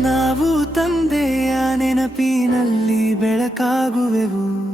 ನಾವು ತಂದೆಯ ನೆನಪಿನಲ್ಲಿ ಬೆಳಕಾಗುವೆವು.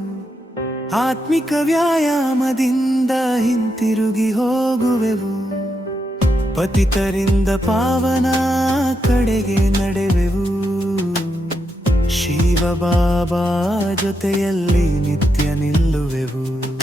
ಆತ್ಮಿಕ ವ್ಯಾಯಾಮದಿಂದ ಹಿಂತಿರುಗಿ ಹೋಗುವೆವು. ಪತಿತರಿಂದ ಪಾವನ ಕಡೆಗೆ ನಡೆವೆವು. ಶಿವ ಬಾಬಾ ಜೊತೆಯಲ್ಲಿ ನಿತ್ಯ ನಿಲ್ಲುವೆವು.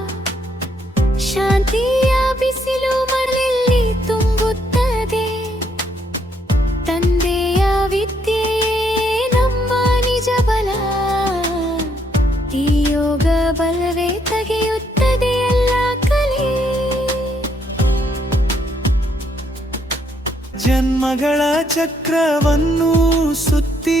ಜನ್ಮಗಳ ಚಕ್ರವನ್ನು ಸುತ್ತಿ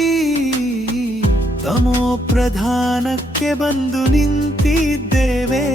ತಮೋ ಪ್ರಧಾನಕ್ಕೆ ಬಂದು ನಿಂತಿದ್ದೇವೆ.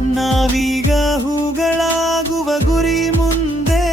ನಾವೀಗ ಹೂಗಳಾಗುವ ಗುರಿ ಮುಂದೆ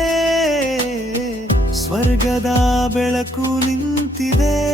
ಸ್ವರ್ಗದ ಬೆಳಕು ನಿಂತಿದೆ.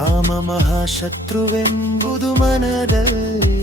ಕಾಮ ಮಹಾಶತ್ರುವೆಂಬುದು ಮನದಲ್ಲಿ.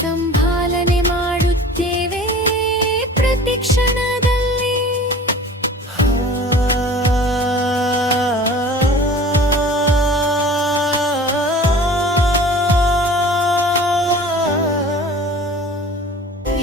ಸಂಭಾಲನೆ ಮಾಡುತ್ತೇವೆ ಪ್ರತಿ ಕ್ಷಣದಲ್ಲಿ.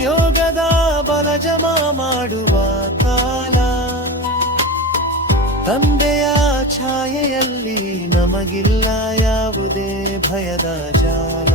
ಯೋಗದ ಬಲ ಜಮಾ ಮಾಡುವ ಕಾಲ. ತಂದೆಯ ಛಾಯೆಯಲ್ಲಿ ನಮಗಿಲ್ಲ ಯಾವುದೇ ಭಯದ ಜಾಲ.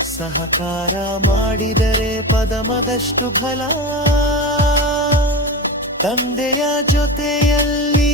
ಸಹಕಾರ ಮಾಡಿದರೆ ಪದಮದಷ್ಟು ಫಲ. ತಂದೆಯ ಜೊತೆಯಲ್ಲಿ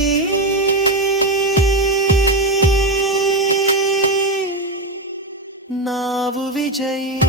ನಾವು ವಿಜಯಿ.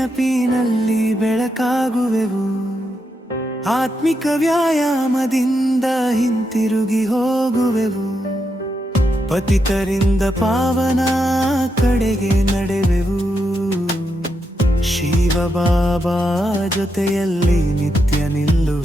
ನೆನಪಿನಲ್ಲಿ ಬೆಳಕಾಗುವೆವು. ಆತ್ಮಿಕ ವ್ಯಾಯಾಮದಿಂದ ಹಿಂತಿರುಗಿ ಹೋಗುವೆವು. ಪತಿತರಿಂದ ಪಾವನ ಕಡೆಗೆ ನಡೆವೆವು. ಶಿವ ಬಾಬಾ ಜೊತೆಯಲ್ಲಿ ನಿತ್ಯ ನಿಲ್ಲು